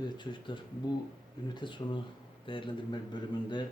Evet çocuklar bu ünite sonu değerlendirme bölümünde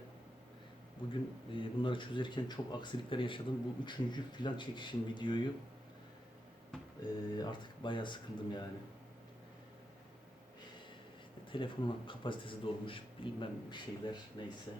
bugün e, bunları çözerken çok aksilikler yaşadım. Bu üçüncü filan çekişim videoyu e, artık bayağı sıkıldım yani. Telefonun kapasitesi dolmuş bilmem bir şeyler neyse.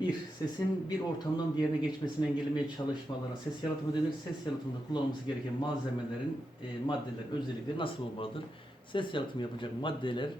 Bir, sesin bir ortamdan diğerine geçmesini engellemeye çalışmalara ses yalıtımı denir. Ses yalıtımında kullanılması gereken malzemelerin, e, maddeler, özellikleri nasıl olmalıdır? Ses yalıtımı yapacak maddeler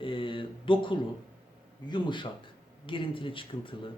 e, dokulu, yumuşak, girintili, çıkıntılı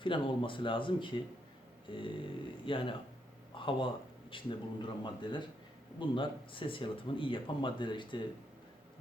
filan olması lazım ki e, yani hava içinde bulunduran maddeler. Bunlar ses yalıtımını iyi yapan maddeler. İşte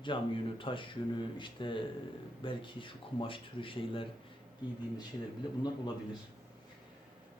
cam yünü, taş yünü, işte belki şu kumaş türü şeyler, giydiğimiz şeyler bile bunlar olabilir.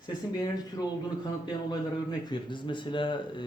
Sesin bir enerji türü olduğunu kanıtlayan olaylara örnek veririz. Mesela e,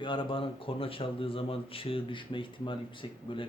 bir arabanın korna çaldığı zaman çığ düşme ihtimali yüksek böyle e,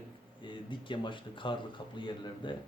dik yamaçlı, karlı kaplı yerlerde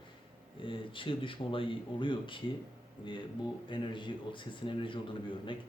e, çığ düşme olayı oluyor ki e, bu enerji, o sesin enerji olduğunu bir örnek.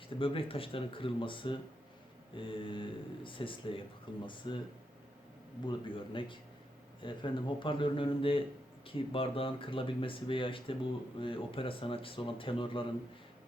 İşte böbrek taşlarının kırılması, e, sesle yapılması bu bir örnek. Efendim hoparlörün önündeki bardağın kırılabilmesi veya işte bu e, opera sanatçısı olan tenorların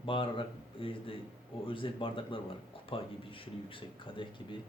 bağırarak işte o özel bardaklar var. Kupa gibi, şöyle yüksek kadeh gibi.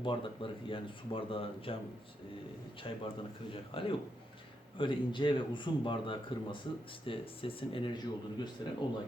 O bardakları yani su bardağı, cam, e, çay bardağını kıracak hali yok. Öyle ince ve uzun bardağı kırması işte sesin enerji olduğunu gösteren olay.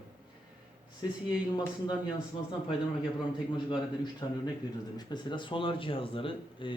Sesi yayılmasından, yansımasından faydalanarak yapılan teknolojik aletler 3 tane örnek verilmiş. Mesela sonar cihazları e,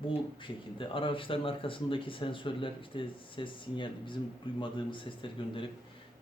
bu şekilde. Araçların arkasındaki sensörler işte ses sinyal, bizim duymadığımız sesler gönderip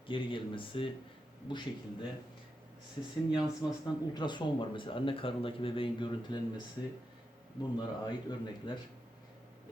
geri gelmesi bu şekilde. Sesin yansımasından ultrason var mesela anne karnındaki bebeğin görüntülenmesi bunlara ait örnekler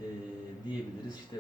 e, diyebiliriz. İşte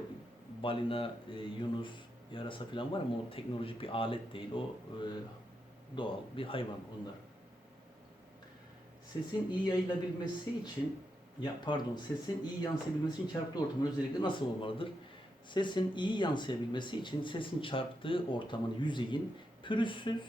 balina, e, yunus, yarasa falan var ama o teknolojik bir alet değil. O e, doğal bir hayvan onlar. Sesin iyi yayılabilmesi için ya pardon, sesin iyi yansıyabilmesi için çarptığı ortamın özellikle nasıl olmalıdır? Sesin iyi yansıyabilmesi için sesin çarptığı ortamın yüzeyin pürüzsüz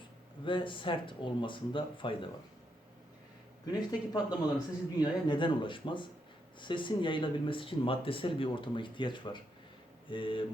ve sert olmasında fayda var. Güneşteki patlamaların sesi dünyaya neden ulaşmaz? Sesin yayılabilmesi için maddesel bir ortama ihtiyaç var. Ee,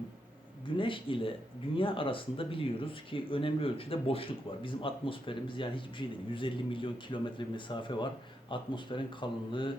güneş ile dünya arasında biliyoruz ki önemli ölçüde boşluk var. Bizim atmosferimiz yani hiçbir şey değil. 150 milyon kilometre bir mesafe var. Atmosferin kalınlığı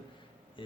e,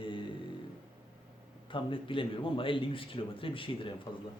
tam net bilemiyorum ama 50-100 kilometre bir şeydir en fazla.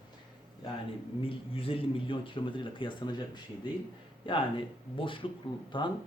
Yani mil, 150 milyon kilometre ile kıyaslanacak bir şey değil. Yani boşluktan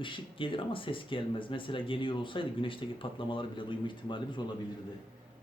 ışık gelir ama ses gelmez. Mesela geliyor olsaydı güneşteki patlamaları bile duyma ihtimalimiz olabilirdi.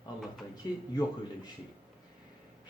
Allah'tan ki yok öyle bir şey.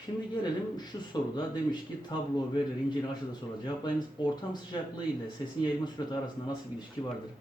Şimdi gelelim şu soruda demiş ki tablo verileri inceleme aşağıda sorular cevaplayınız. Ortam sıcaklığı ile sesin yayılma süreti arasında nasıl bir ilişki vardır?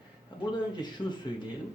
Burada önce şunu söyleyelim.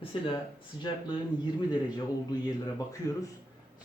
Mesela sıcaklığın 20 derece olduğu yerlere bakıyoruz.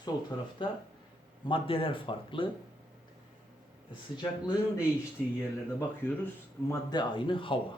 Sol tarafta maddeler farklı. E, Sıcaklığın değiştiği yerlerde bakıyoruz. Madde aynı hava.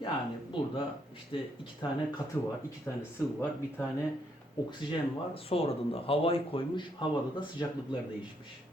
Yani burada işte iki tane katı var, iki tane sıvı var, bir tane oksijen var. Sonradan da havayı koymuş. Havada da sıcaklıklar değişmiş.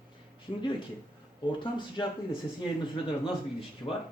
Şimdi diyor ki ortam sıcaklığı ile sesin yayılma süreleri nasıl bir ilişki var?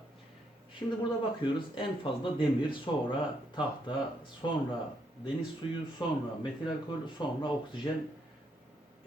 Şimdi burada bakıyoruz en fazla demir, sonra tahta, sonra deniz suyu, sonra metil alkol, sonra oksijen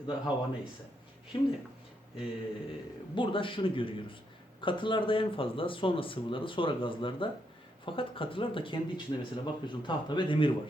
ya da hava neyse. Şimdi eee, burada şunu görüyoruz. Katılarda en fazla, sonra sıvılarda, sonra gazlarda. Fakat katılar da kendi içinde mesela bakıyorsun tahta ve demir var.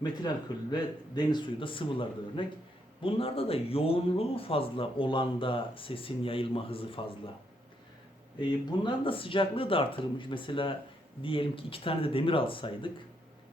Metil alkol ve deniz suyu da sıvılarda örnek. Bunlarda da yoğunluğu fazla olanda sesin yayılma hızı fazla. E, bunların da sıcaklığı da artırılmış. Mesela diyelim ki iki tane de demir alsaydık,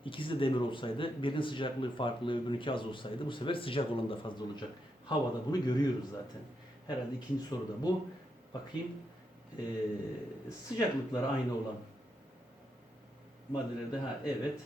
ikisi de demir olsaydı, birinin sıcaklığı farklı, öbürününki az olsaydı bu sefer sıcak olan da fazla olacak. Havada bunu görüyoruz zaten. Herhalde ikinci soruda bu. Bakayım. E, sıcaklıkları aynı olan maddelerde ha evet.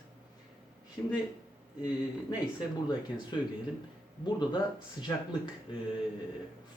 Şimdi e, neyse buradayken söyleyelim. Burada da sıcaklık e,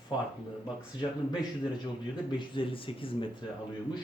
farklı. Bak sıcaklığın 500 derece olduğu yerde 558 metre alıyormuş.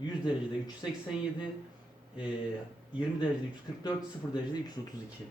100 derecede 387, e, 20 derecede 344, 0 derecede 332.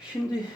Şimdi e,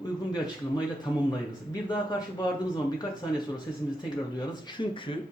uygun bir açıklamayla tamamlayınız. Bir daha karşı bağırdığımız zaman birkaç saniye sonra sesimizi tekrar duyarız. Çünkü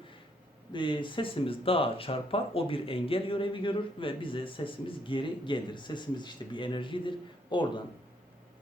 e, sesimiz dağa çarpar, o bir engel görevi görür ve bize sesimiz geri gelir. Sesimiz işte bir enerjidir. Oradan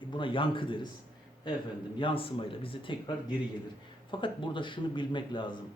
buna yankı deriz. Efendim yansımayla bize tekrar geri gelir. Fakat burada şunu bilmek lazım.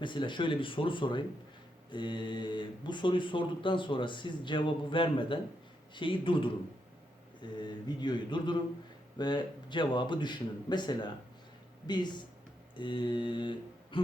Mesela şöyle bir soru sorayım. Ee, bu soruyu sorduktan sonra siz cevabı vermeden şeyi durdurun. Ee, videoyu durdurun ve cevabı düşünün. Mesela biz ee,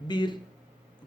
bir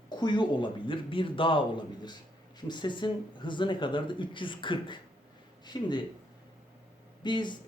kuyu olabilir, bir dağ olabilir. Şimdi sesin hızı ne kadardı? 340. Şimdi biz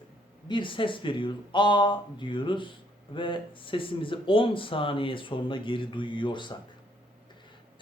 bir ses veriyoruz. A diyoruz ve sesimizi 10 saniye sonra geri duyuyorsak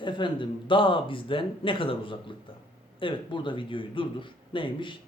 efendim dağ bizden ne kadar uzaklıkta? Evet burada videoyu durdur. Neymiş?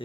Ee,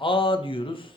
A diyoruz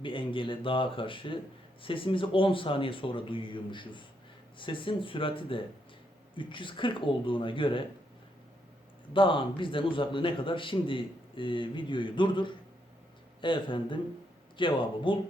bir engele dağa karşı. Sesimizi 10 saniye sonra duyuyormuşuz. Sesin sürati de 340 olduğuna göre dağın bizden uzaklığı ne kadar? Şimdi e, videoyu durdur. Efendim cevabı bul.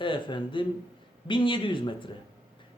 Efendim 1700 metre.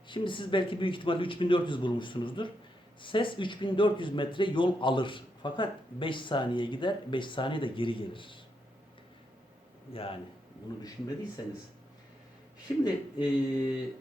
Şimdi siz belki büyük ihtimalle 3400 bulmuşsunuzdur. Ses 3400 metre yol alır. Fakat 5 saniye gider, 5 saniye de geri gelir. Yani bunu düşünmediyseniz. Şimdi eee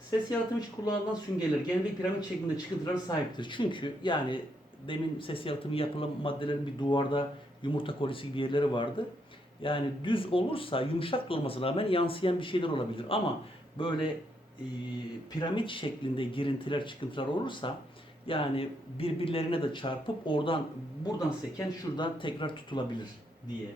ses yalıtım için kullanılan süngerler genelde piramit şeklinde çıkıntılara sahiptir. Çünkü yani demin ses yalıtımı yapılan maddelerin bir duvarda yumurta kolisi gibi yerleri vardı. Yani düz olursa yumuşak da olmasına rağmen yansıyan bir şeyler olabilir. Ama böyle e, piramit şeklinde girintiler, çıkıntılar olursa yani birbirlerine de çarpıp oradan buradan seken şuradan tekrar tutulabilir diye.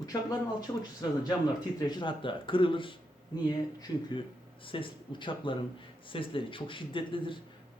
Uçakların alçak uçuş sırasında camlar titreşir hatta kırılır. Niye? Çünkü ses uçakların sesleri çok şiddetlidir.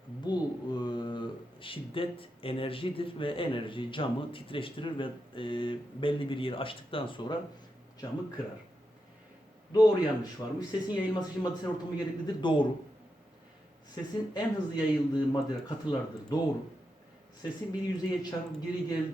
Bu e, şiddet enerjidir ve enerji camı titreştirir ve e, belli bir yeri açtıktan sonra camı kırar. Doğru yanlış varmış. Sesin yayılması için maddesel ortamı gereklidir. Doğru. Sesin en hızlı yayıldığı maddeler katılardır. Doğru. Sesin bir yüzeye çarpıp geri gel,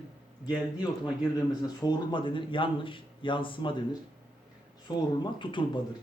geldiği ortama geri dönmesine soğurulma denir. Yanlış. Yansıma denir. Soğurulma tutulmadır.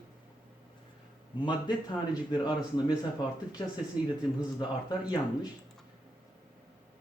Madde tanecikleri arasında mesafe arttıkça sesin iletim hızı da artar. Yanlış.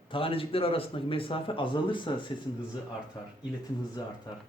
Tanecikler arasındaki mesafe azalırsa sesin hızı artar. iletim hızı artar.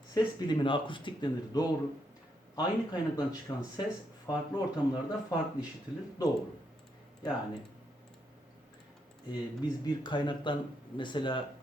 Ses bilimine akustik denir. Doğru. Aynı kaynaktan çıkan ses farklı ortamlarda farklı işitilir. Doğru. Yani e, biz bir kaynaktan mesela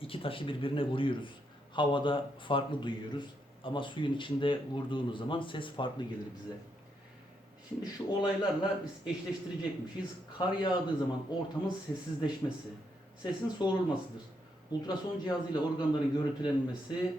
iki taşı birbirine vuruyoruz. Havada farklı duyuyoruz. Ama suyun içinde vurduğunuz zaman ses farklı gelir bize. Şimdi şu olaylarla biz eşleştirecekmişiz. Kar yağdığı zaman ortamın sessizleşmesi, sesin soğurulmasıdır. Ultrason cihazıyla organların görüntülenmesi,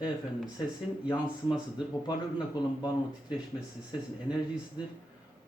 efendim sesin yansımasıdır. Hoparlörün olan balonun titreşmesi sesin enerjisidir.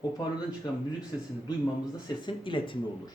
Hoparlörden çıkan müzik sesini duymamızda sesin iletimi olur.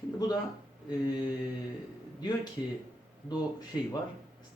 Şimdi bu da eee, diyor ki do şey var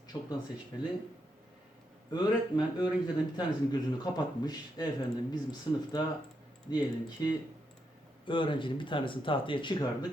çoktan seçmeli. Öğretmen öğrencilerden bir tanesinin gözünü kapatmış. Efendim bizim sınıfta diyelim ki öğrencinin bir tanesini tahtaya çıkardık.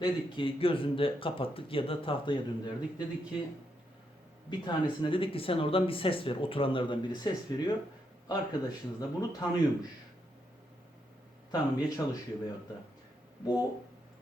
Dedik ki gözünde kapattık ya da tahtaya döndürdük. Dedik ki bir tanesine dedik ki sen oradan bir ses ver. Oturanlardan biri ses veriyor. Arkadaşınız da bunu tanıyormuş. Tanımaya çalışıyor veyahut da. Bu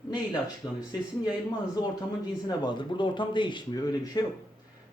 ne ile açıklanıyor? Sesin yayılma hızı ortamın cinsine bağlıdır. Burada ortam değişmiyor. Öyle bir şey yok.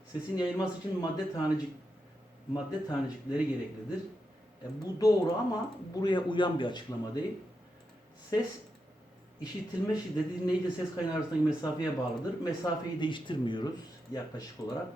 Sesin yayılması için madde tanecik madde tanecikleri gereklidir. E, bu doğru ama buraya uyan bir açıklama değil. Ses işitilme şiddeti dinleyici ses kaynağı arasındaki mesafeye bağlıdır. Mesafeyi değiştirmiyoruz yaklaşık olarak.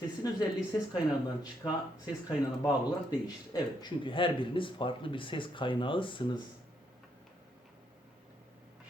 Sesin özelliği ses kaynağından çıkan ses kaynağına bağlı olarak değişir. Evet çünkü her biriniz farklı bir ses kaynağısınız.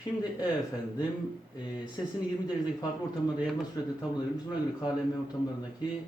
Şimdi efendim e, sesini 20 derecedeki farklı ortamlarda yayılma sürede tablo verilmiş. Buna göre KLM ortamlarındaki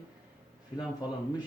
filan falanmış.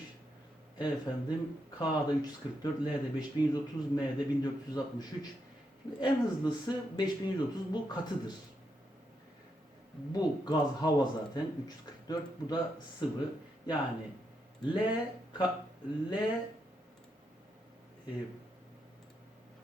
Efendim K'da 344, L'de 5130, M'de 1463. Şimdi en hızlısı 5130 bu katıdır. Bu gaz hava zaten 344. Bu da sıvı. Yani L ka, L e,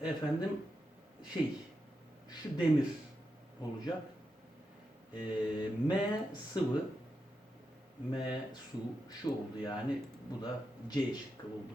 efendim şey şu demir olacak. E, M sıvı M su şu oldu yani bu da C şıkkı oldu.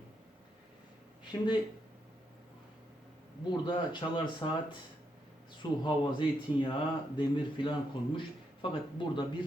Şimdi burada çalar saat, su, hava, zeytinyağı, demir filan konmuş. Fakat burada bir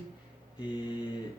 eee,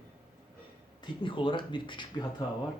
teknik olarak bir küçük bir hata var.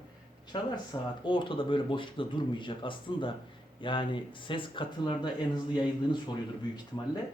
Çalar saat ortada böyle boşlukta durmayacak. Aslında yani ses katılarda en hızlı yayıldığını soruyordur büyük ihtimalle.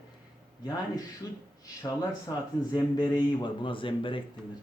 Yani şu çalar saatin zembereği var. Buna zemberek denir.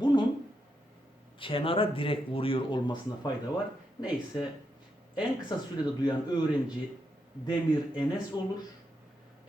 Bunun kenara direkt vuruyor olmasına fayda var. Neyse en kısa sürede duyan öğrenci Demir Enes olur.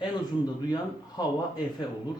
En uzun da duyan Hava Efe olur.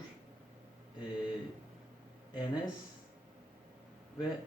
Ee, Enes ve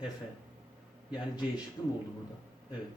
Efe. Yani C şıkkı mı oldu burada? Evet.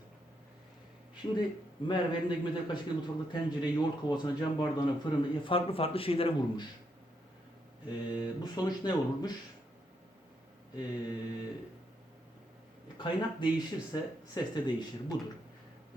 Şimdi Merve elindeki metal kaşıkla mutfakta tencereye, yoğurt kovasına, cam bardağına, fırını ya farklı farklı şeylere vurmuş. Ee, bu sonuç ne olurmuş? Ee, kaynak değişirse ses de değişir. Budur.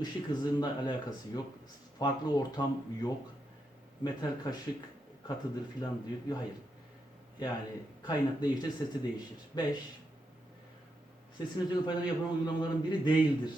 Işık hızında alakası yok. Farklı ortam yok. Metal kaşık katıdır filan diyor. Yok, hayır. Yani kaynak değişir, ses de değişir. 5. Sesin üzerinde faydalı yapılan uygulamaların biri değildir.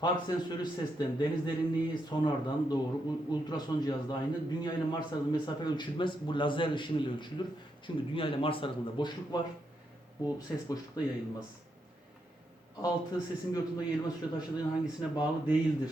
Park sensörü sesten, deniz derinliği sonardan doğru, ultrason cihazda aynı. Dünya ile Mars arasında mesafe ölçülmez. Bu lazer ışın ile ölçülür. Çünkü Dünya ile Mars arasında boşluk var. Bu ses boşlukta yayılmaz. 6. Sesin ortamda yayılma süre taşıdığın hangisine bağlı değildir.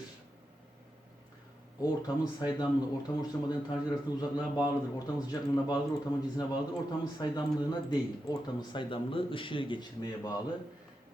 Ortamın saydamlığı, ortam oluşturmadan tanecik arasında uzaklığa bağlıdır. Ortamın sıcaklığına bağlıdır, ortamın cinsine bağlıdır. Ortamın saydamlığına değil. Ortamın saydamlığı ışığı geçirmeye bağlı.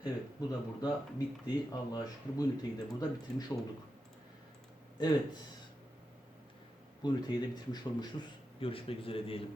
Evet, bu da burada bitti. Allah'a şükür bu üniteyi de burada bitirmiş olduk. Evet, bu üniteyi de bitirmiş olmuşuz. Görüşmek üzere diyelim.